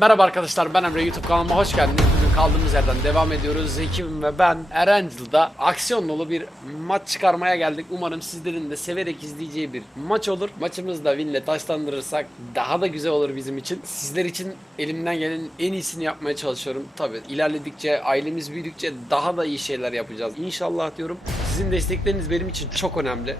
Merhaba arkadaşlar ben Emre YouTube kanalıma hoş geldiniz. Bugün kaldığımız yerden devam ediyoruz. Ekibim ve ben Erencil'da aksiyon dolu bir maç çıkarmaya geldik. Umarım sizlerin de severek izleyeceği bir maç olur. Maçımızı da winle taşlandırırsak daha da güzel olur bizim için. Sizler için elimden gelenin en iyisini yapmaya çalışıyorum. Tabi ilerledikçe ailemiz büyüdükçe daha da iyi şeyler yapacağız. İnşallah diyorum. Sizin destekleriniz benim için çok önemli.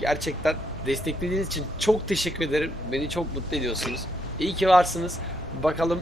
Gerçekten desteklediğiniz için çok teşekkür ederim. Beni çok mutlu ediyorsunuz. İyi ki varsınız. Bakalım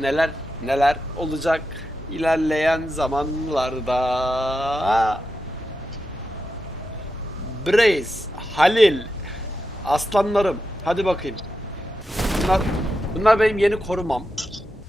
neler neler olacak ilerleyen zamanlarda. Brace, Halil, aslanlarım. Hadi bakayım. Bunlar, bunlar benim yeni korumam.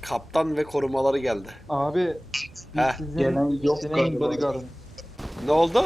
Kaptan ve korumaları geldi. Abi Heh. sizin, Gelen yok senin galiba. bodyguard'ın. Ne oldu?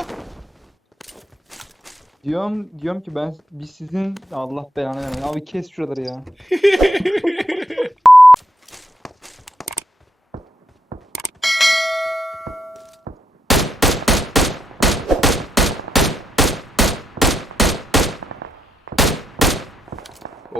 Diyorum, diyorum ki ben biz sizin Allah belanı vermesin. Abi kes şuraları ya.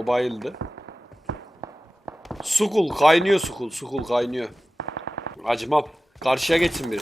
Bayıldı. Sukul kaynıyor sukul. Sukul kaynıyor. Acımam. Karşıya geçsin biri.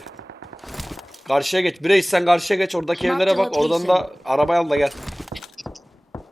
Karşıya geç. Bireys sen karşıya geç. Oradaki Mark evlere bak. Oradan da arabayı al da gel.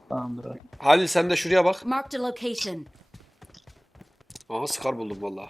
Tamamdır abi. Halil sen de şuraya bak. Marked a location. Aha Scar buldum valla.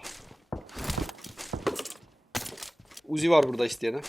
Uzi var burada isteyene.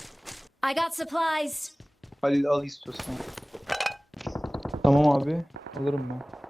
I got supplies. Halil al istiyorsan. Tamam abi. Alırım ben.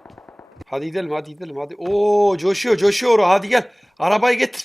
Hadi gidelim hadi gidelim hadi. Oo coşuyor coşuyor o. Hadi gel. Arabayı getir.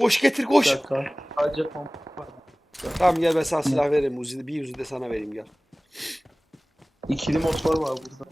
Koş getir Bir koş. dakika. Sadece pompa var. Tamam gel ben sana silah vereyim. Uzi, bir uzi de sana vereyim gel. İkili motor var burada.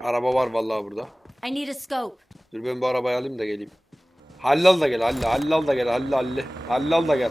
Araba var vallahi burada. I need a scope. Dur ben bu arabayı alayım da geleyim. Hallal da gel Halle. Hallal da gel Halle Halle. Hallal da gel.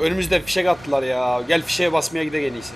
Önümüzde fişek attılar ya. Gel fişeğe basmaya gide en iyisi.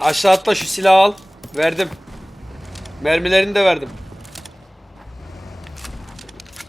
Aşağı atla şu silahı al. Verdim. Mermilerini de verdim.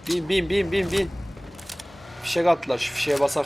Bin bin bin bin bin. Fişek attılar şu fişeğe basak.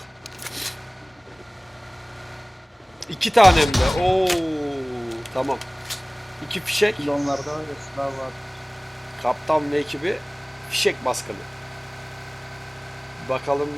İki tane mi de? Oo, tamam. İki fişek. Pilonlarda ya silah var. Kaptan ve ekibi fişek baskını. Bakalım.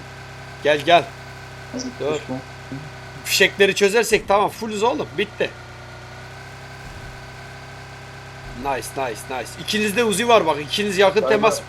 Gel gel. Dur. Fişekleri çözersek tamam fullüz oğlum. Bitti. Nice nice nice. İkinizde Uzi var bak. İkiniz yakın Galiba- temas.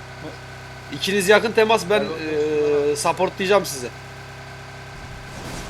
İkiniz yakın temas ben eee supportlayacağım sizi.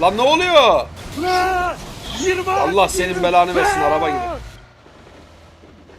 Lan ne oluyor? Allah senin belanı versin araba gibi.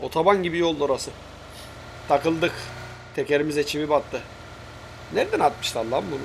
Otoban gibi yol orası. Takıldık. Tekerimize çivi battı. Nereden atmışlar lan bunu?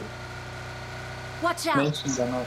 Watch out. Mention'dan abi.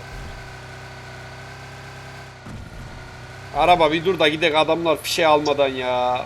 Araba bir dur da gidek adamlar fişe almadan ya.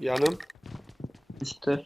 Yanım. İşte.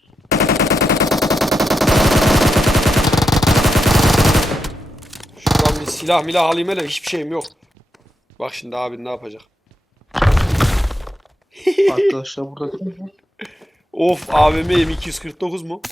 Şuradan bir silah milah alayım hele hiçbir şeyim yok. Bak şimdi abin ne yapacak. Arkadaşlar burada? Of AVM M249 mu?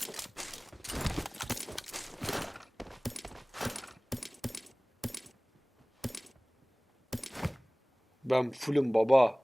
Ben fullüm baba.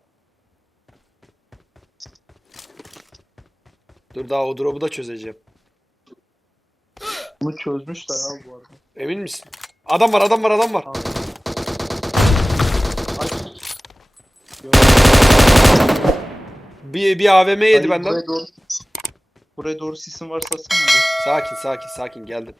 Dur daha o drop'u da çözeceğim. Bunu çözmüşler abi bu arada. Emin misin? Adam var adam var adam var. Ay. Bir, bir AVM yedi Halil, benden. Buraya doğru, buraya doğru sisin varsa atsana abi. Sakin sakin sakin geldim.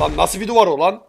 Lan nasıl bir duvar o lan?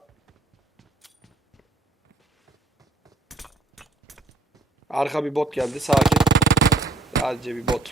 Arka bir bot geldi sakin. Sadece bir bot.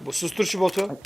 Bu sustur şu botu.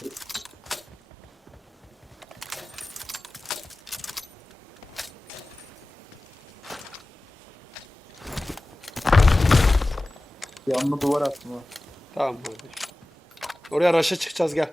Yanına duvar atma. Tamam kardeşim. Oraya raşa çıkacağız gel.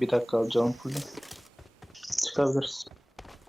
Bir dakika abi canım full. Çıkabiliriz.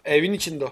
Evin içinde o.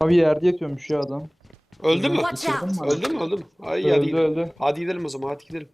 Abi yerde yatıyormuş ya adam. Öldü mü? Öldü mü? Öldü mü? Ay, Öldü öldü. Hadi gidelim o zaman hadi gidelim.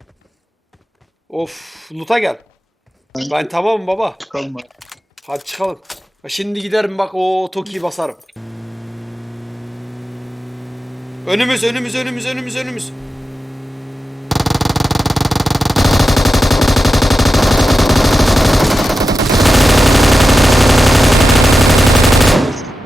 Of loot'a gel. Ben tamamım baba. Çıkalım hadi. Hadi çıkalım. Ha, Şimdi giderim bak o Toki'yi basarım. Önümüz önümüz önümüz önümüz önümüz.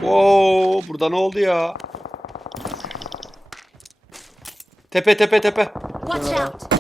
Oo, burada ne oldu ya? Tepe tepe tepe. Watch out!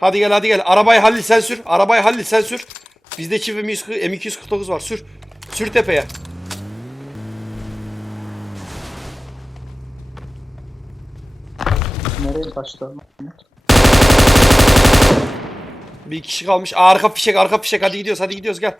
Hadi gel hadi gel. Arabayı Halil sen sür. Arabayı Halil sen sür. Bizde çift M249 var. Sür. Sür tepeye. Nereye kaçtı? Bir kişi kalmış. Aa, arka fişek arka fişek. Hadi gidiyoruz hadi gidiyoruz gel.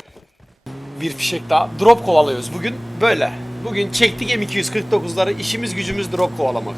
Bir fişek daha. Drop kovalıyoruz bugün. Böyle. Bugün çektik M249'ları. İşimiz gücümüz drop kovalamak.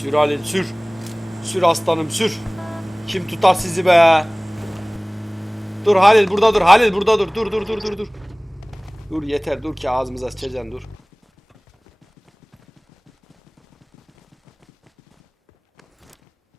Sür Halil sür. Sür aslanım sür. Kim tutar sizi be? Dur Halil burada dur. Halil burada dur. Dur dur dur dur dur. Dur yeter dur ki ağzımıza sıçacaksın dur.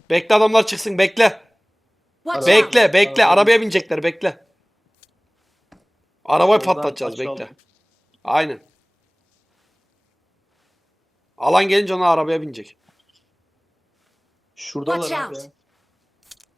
Bekle adamlar çıksın bekle. Watch out! Bekle bekle arabaya binecekler bekle. Arabayı Oradan patlatacağız bekle. Aynen. Alan gelince ona arabaya binecek. Şuradalar Watch abi. out.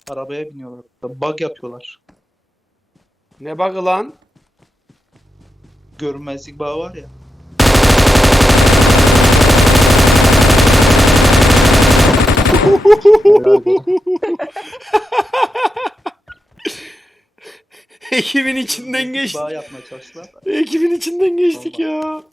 Arabaya biniyorlar. Bug yapıyorlar. Ne bug'ı lan? Görünmezlik bağı var ya. Ekibin içinden geçtik. Bağ yapmaya çalıştılar. Ekibin içinden geçtik ya.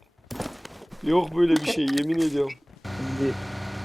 Yok böyle bir şey yemin ediyorum. Şimdi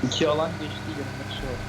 iki alan geçti yanına şey var.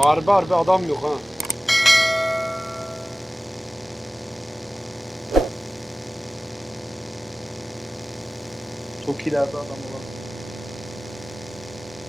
Harbi harbi adam yok ha. Çok ileride adam olan.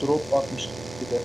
Drop atmış bir de.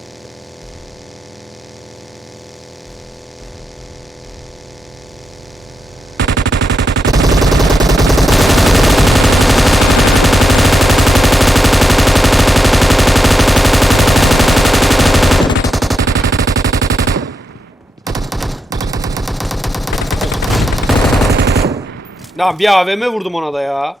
Ya bir AVM vurdum ona da ya.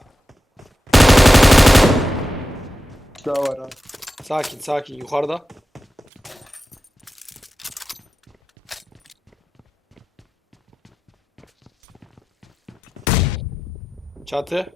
Daha var abi. Sakin sakin yukarıda. Çatı.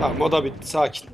Tamam o da bitti sakin.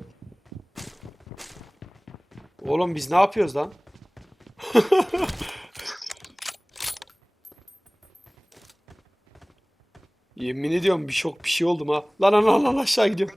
Oğlum biz ne yapıyoruz lan? Yemin ediyorum bir şok bir şey oldum ha. Lan lan lan lan aşağı gidiyorum.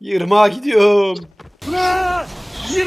Yırmağa gidiyorum.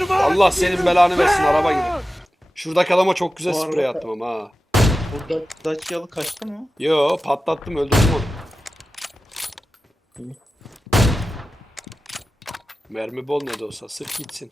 Allah senin belanı versin araba gibi. Şuradaki adama çok güzel Bu sprey araba- attım ama ha. Burada Dacia'lı kaçtı mı? Yo patlattım öldürdüm onu. Mermi bol ne de olsa sık gitsin.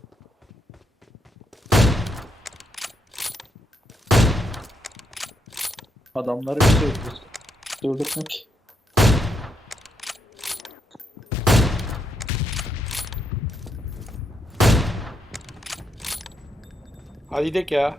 Adamları bir şey öldürdü. Durdurtmak. Hadi gidelim ya.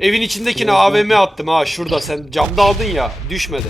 Evin içindekine AVM attım ha şurada sen camda aldın ya düşmedi.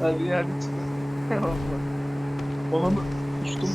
Hadi yani içinde. Onun uçtum.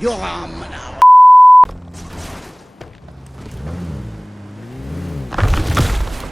Araba. geldi.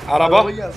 Araba geldi.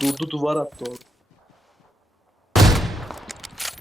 Durdu duvar attı orada.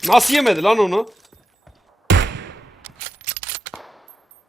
Nasıl yemedi lan onu?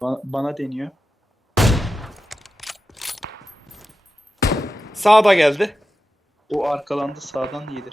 Bana, bana deniyor. Sağda geldi. O arkalandı sağdan yedi.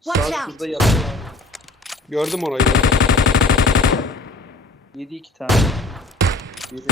Sağ Watch out. şurada yatıyor. Gördüm orayı. Yedi iki tane. Biri.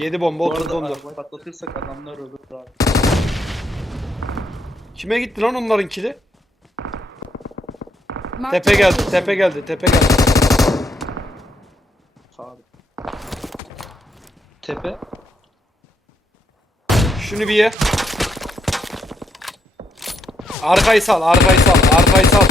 Yedi bomba Bu oturdu arada onda. arabayı patlatırsak adamlar ölür abi. Kime gitti lan onların kili? Marked Tepe a geldi, location. tepe geldi, tepe geldi. Abi. Tepe. Şunu bir ye. Arkayı sal, arkayı sal, arkayı sal.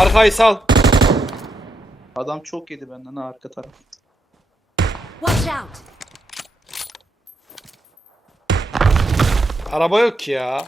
Arkayı sal. Adam çok yedi benden ha arka taraf. Watch out. Araba yok ki ya.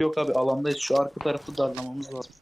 Yok abi alandayız. Şu arka tarafı darlamamız lazım.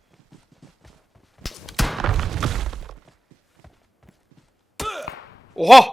Oha!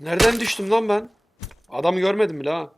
Nereden düştüm lan ben? Adamı görmedim bile ha.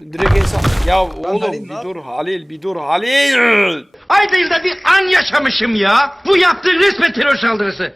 Direkt en sağ- Ya oğlum Halil, bir dur Halil bir dur Halil. Ayda yılda bir an yaşamışım ya. Bu yaptığın resmen terör saldırısı.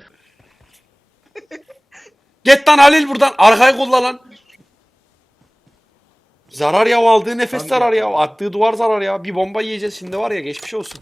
Git lan Halil buradan arkayı kolla lan. Zarar ya aldığı nefes Hangi? zarar ya attığı duvar zarar ya. Bir bomba yiyeceğiz şimdi var ya geçmiş olsun.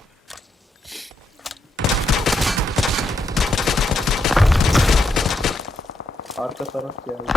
Arka taraf geldi.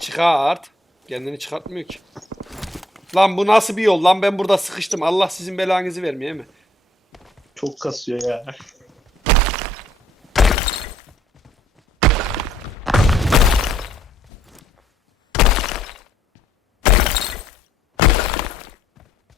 Çıkart. Kendini çıkartmıyor ki. Lan bu nasıl bir yol lan ben burada sıkıştım. Allah sizin belanızı vermeye mi? Çok kasıyor ya.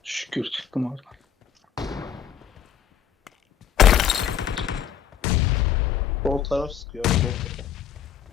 Şükür çıktım oradan. Sol taraf sıkıyor. Sol taraf.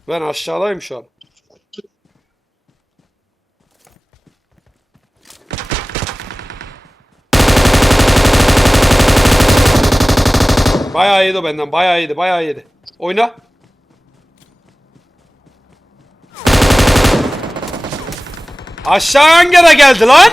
Ben aşağıdayım şu an. Bayağı yedi o benden. Bayağı yedi. Bayağı yedi. Oyna. Aşağı hangi ara geldi lan?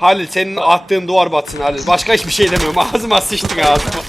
Halil senin attığın duvar batsın Halil. Başka hiçbir şey demiyorum. Ağzıma sıçtın ağzıma.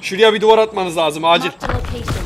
Şuraya bir duvar atmanız lazım acil. Marked a location.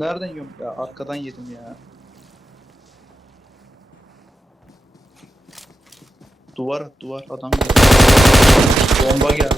Nereden yiyorum? Ya arkadan yedim ya. Duvar duvar adam geldi. Bomba geldi.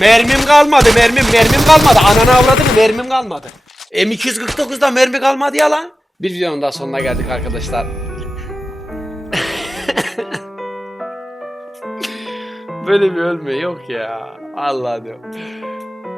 Mermim kalmadı mermim mermim kalmadı. Ananı avradını mermim kalmadı. M249'da mermi kalmadı ya lan. Bir videonun daha sonuna geldik arkadaşlar. Böyle bir ölme yok ya. Allah diyorum.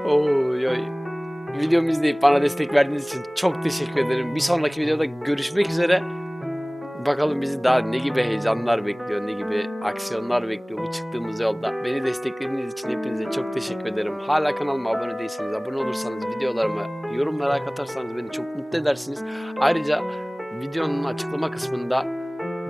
Oy oy. Videomu izleyip bana destek verdiğiniz için çok teşekkür ederim. Bir sonraki videoda görüşmek üzere. Bakalım bizi daha ne gibi heyecanlar bekliyor, ne gibi aksiyonlar bekliyor bu çıktığımız yolda. Beni desteklediğiniz için hepinize çok teşekkür ederim. Hala kanalıma abone değilseniz, abone olursanız, videolarıma yorum merak atarsanız beni çok mutlu edersiniz. Ayrıca videonun açıklama kısmında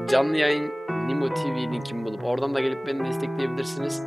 canlı yayın Nimo TV linkimi bulup oradan da gelip beni destekleyebilirsiniz.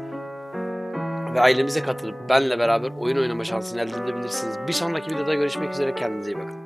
Ve ailemize katılıp benle beraber oyun oynama şansını elde edebilirsiniz. Bir sonraki videoda görüşmek üzere. Kendinize iyi bakın.